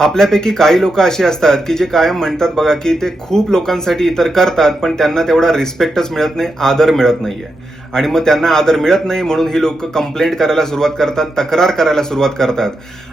आपल्यापैकी काही लोक अशी असतात की जे कायम म्हणतात बघा की ते खूप लोकांसाठी इतर करतात पण त्यांना तेवढा रिस्पेक्टच मिळत नाही आदर मिळत नाहीये. आणि मग त्यांना आदर मिळत नाही म्हणून ही लोक कंप्लेंट करायला सुरुवात करतात तक्रार करायला सुरुवात करतात.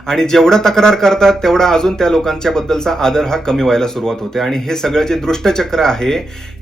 आणि जेवढं तक्रार करतात तेवढा अजून त्या लोकांच्या बद्दलचा आदर हा कमी व्हायला सुरुवात होते. आणि हे सगळं जे दृष्टचक्र आहे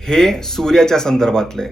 हे सूर्याच्या संदर्भातले.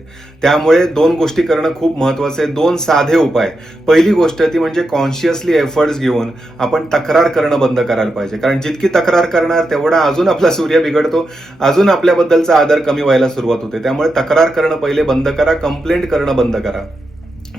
त्यामुळे दोन गोष्टी करणं खूप महत्वाचं आहे. दोन साधे उपाय. पहिली गोष्ट ती म्हणजे कॉन्शियसली एफर्ट्स घेऊन आपण तक्रार करणं बंद करायला पाहिजे. कारण जितकी तक्रार करणार तेवढा अजून आपला सूर्य बिघडतो. अजून आपल्याबद्दलचा आदर कमी व्हायला सुरुवात होते. त्यामुळे तक्रार करणं पहिले बंद करा कंप्लेंट करणं बंद करा.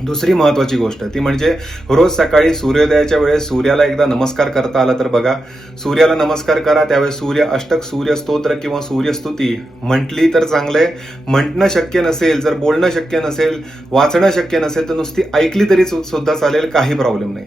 दुसरी महत्वाची गोष्ट ती म्हणजे रोज सकाळी सूर्योदयाच्या वेळेस सूर्याला एकदा नमस्कार करता आला तर बघा सूर्याला नमस्कार करा त्यावेळेस सूर्य अष्टक सूर्य स्तोत्र किंवा सूर्यस्तुती. म्हटली तर चांगलंय म्हटणं शक्य नसेल जर बोलणं शक्य नसेल वाचणं शक्य नसेल तर नुसती ऐकली तरी सुद्धा चालेल काही प्रॉब्लेम नाही.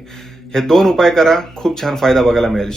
हे दोन उपाय करा खूप छान फायदा बघायला मिळेल.